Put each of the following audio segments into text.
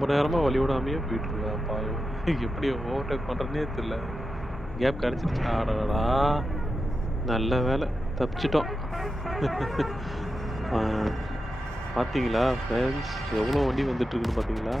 ரொம்ப நேரமாக வழி விடாமையே போயிட்டுருக்கா பாயம் எப்படி ஓவர்டேக் பண்ணுறனே தெரியல. கேப் கிடச்சிருச்சு. ஆடடா நல்ல வேலை. தப்பிச்சிட்டோம். பார்த்தீங்களா ஃப்ரெண்ட்ஸ் எவ்வளோ வண்டி வந்துட்டுருக்குன்னு பார்த்தீங்களா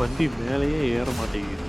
வண்டி மேலேயே ஏற மாட்டேங்குது.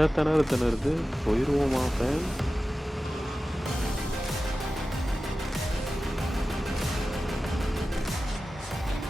இந்த திணறு திணறுது போயிடுவோமா ஃபேன்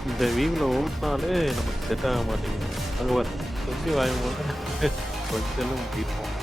இந்த வீவில் ஓட்டினாலே நமக்கு செட் ஆக மாட்டேங்குது. அங்கே வர சொல்லி வாயும் போது கொஞ்சம் முடிப்போம்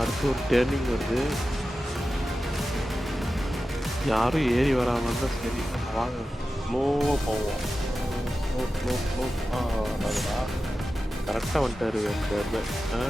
அடுத்து ஒரு டேர்னிங் வருது. யாரும் ஏறி வராமல் இருந்தால் சரி வாங்க. ஸ்லோவாக போவோம். ஸ்லோ ஸ்லோ ஸ்லோ ஆ கரெக்டாக வந்துட்டாரு அந்த ஆ?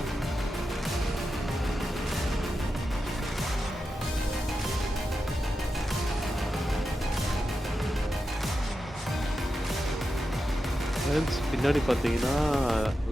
பின்னாடி பார்த்தீங்கன்னா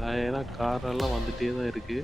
லைனாக காரெல்லாம் வந்துகிட்டே தான் இருக்கு.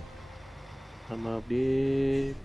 நம்ம அப்படியே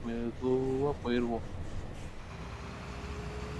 மெதுவாக போயிடுவோம்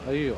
ஐயோ.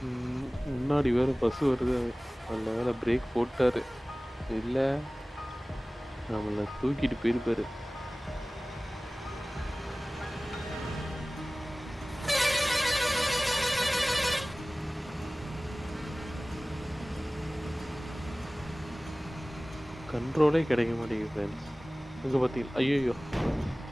முன்னாடி வேற பஸ் வருது. நல்ல வேலை பிரேக் போட்டார். இல்லை நம்மளை தூக்கிட்டு போயிருப்பாரு. கண்ட்ரோலே கிடைக்க மாட்டேங்குது ஃப்ரெண்ட்ஸ் இங்கே பார்த்தீங்களா ஐயோ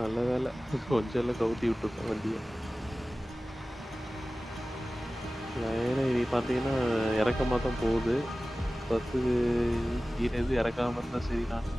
நல்ல வேலை. கொஞ்சம் எல்லாம் கவுத்தி விட்டுருக்கோம் வண்டியை. லைனாக இது பார்த்தீங்கன்னா இறக்கமாக தான் போகுது. பஸ்ஸு இது இறக்காம இருந்தால் சரி நான்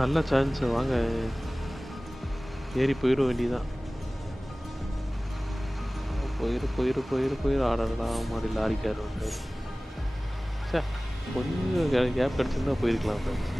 நல்ல சான்ஸ் வாங்க. ஏறி போயிட வேண்டியதான் போயிரு போயிரு போயிரு போயிரு. ஆடலாம் மாதிரி லாரிக்கார் வந்து சார் கொஞ்சம் கேப் கிடச்சிருந்தா போயிருக்கலாம் ஃப்ரெண்ட்ஸ்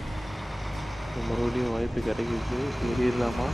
மறுபடியும் வாய்ப்பு கிடைக்குது. ஏறிடலாமா?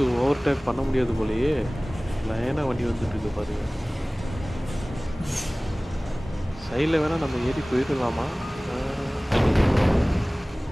அடுத்து ஓவர் டேக் பண்ண முடியாது போலயே. லைனாக வண்டி வந்துட்டு இருக்கு பாருங்க. சைடில் வேணால் நம்ம ஏறி போயிடலாமா?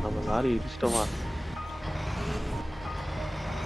நம்ம லாரி இடிச்சிட்டோமா?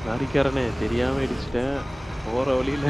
லாரிக்காரனே தெரியாமல் இடிச்சிட்டேன். போகிற வழியில்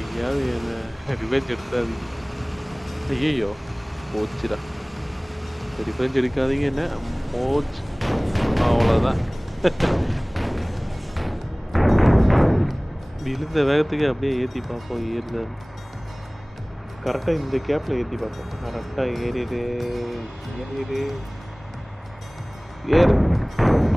எங்கேயாவது என்ன ரிவெஞ்ச் எடுத்தாதீங்க. ஐயோ போச்சுடா. ரிவெஞ்ச் எடுக்காதீங்க என்ன? போச்சு. அவ்வளோதான் விழுந்த வேகத்துக்கு அப்படியே ஏற்றி பார்ப்போம் ஏறுத கரெக்டாக இந்த கேப்பில் ஏற்றி பார்ப்போம். கரெக்டாக ஏறிடு ஏறிடு. ஏறு.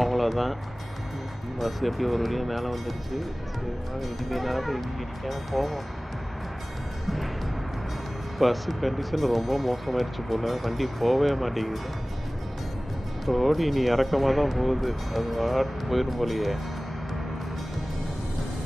அவ்வளோதான் பஸ் எப்படி ஒரு வழியாக மேலே வந்துடுச்சு. இனிமேலாவது இங்கே போவோம். பஸ்ஸு கண்டிஷன் ரொம்ப மோசமாயிடுச்சு போல். வண்டி போகவே மாட்டேங்குது. ரோடு இனி இறக்கமாக தான் போகுது. அது வாட்டு போயிடும் போலையே.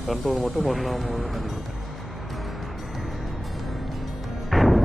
கண்ட்ரோல் மட்டும் பண்ணலாம் நினைக்கிறேன்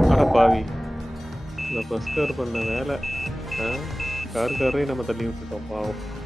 அட பாவி. இந்த பஸ் கார் பண்ண வேலை. ஆ? கார் காரையும் நம்ம தள்ளி விட்டுட்டோம் பாவம்.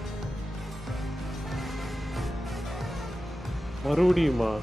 மறுபடியுமா?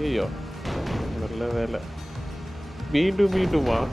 ஐயோ நல்ல வேலை. மீண்டும் மீண்டுமா?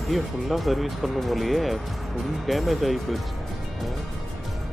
வண்டியை ஃபுல்லாக சர்வீஸ் பண்ணும் போலயே ஃபுல் டேமேஜ் ஆகி போயிடுச்சு.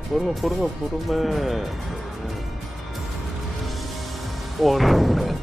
பொறுமை பொறுமை பொறுமை. ஒன்று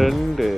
ரெண்டு.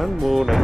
And மூணு.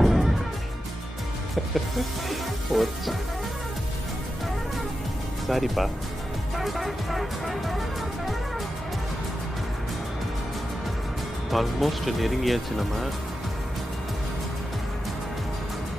போச்சு சாரிப்பா ஆல்மோஸ்ட் நெருங்கியாச்சு நம்ம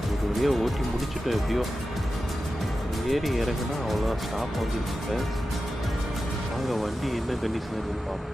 ஒரு வழியாக ஓட்டி முடிச்சுட்டோம் எப்படியோ ஏறி இறங்குனா அவ்வளோ ஸ்டாப் வந்துருச்சு சார் வாங்க வண்டி என்ன கண்டிஷன் இருக்குன்னு பார்ப்போம்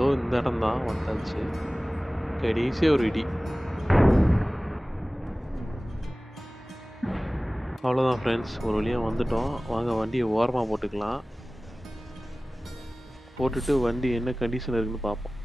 ஏதோ இந்த இடம் தான் வந்தாச்சு. கடைசியாக ஒரு இடி. அவ்வளோதான் ஃப்ரெண்ட்ஸ் ஒரு வழியாக வந்துட்டோம். வாங்க வண்டியை ஓரமாக போட்டுக்கலாம். போட்டுட்டு வண்டி என்ன கண்டிஷன் இருக்குன்னு பார்ப்போம்.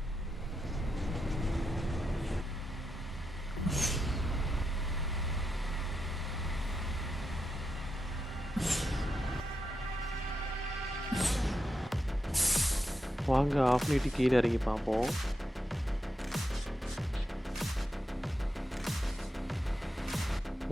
வாங்க ஆஃப் பண்ணிட்டு கீழே இறங்கி பார்ப்போம்.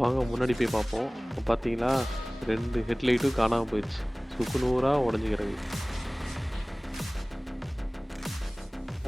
வாங்க முன்னாடி போய் பார்ப்போம். இப்போ பார்த்தீங்களா ரெண்டு ஹெட்லைட்டும் காணாமல் போயிடுச்சு. சுக்குநூறாக உடஞ்சிக்கிறது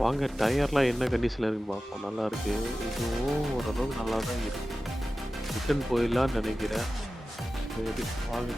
வாங்க டயர்லாம் என்ன கண்டிஷனில் இருக்குன்னு பார்ப்போம். நல்லா இருக்குது இதுவும் ஓரளவுக்கு நல்லா தான் இருக்குது ரிட்டன் போயிடலான்னு நினைக்கிறேன். சரி வாங்க.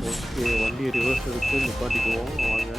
ஓகே வண்டியை ரிவர்ஸ் எடுத்து நிப்பாட்டிக்குவோம். வாங்க.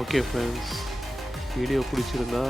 ஓகே ஃப்ரெண்ட்ஸ் வீடியோ பிடிச்சிருந்தா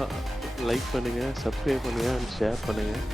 லைக் பண்ணுங்கள் சப்ஸ்கிரைப் பண்ணுங்கள் அண்ட் ஷேர் பண்ணுங்கள்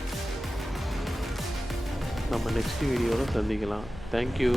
நம்ம நெக்ஸ்ட் வீடியோவில் சந்திக்கலாம். தேங்க்யூ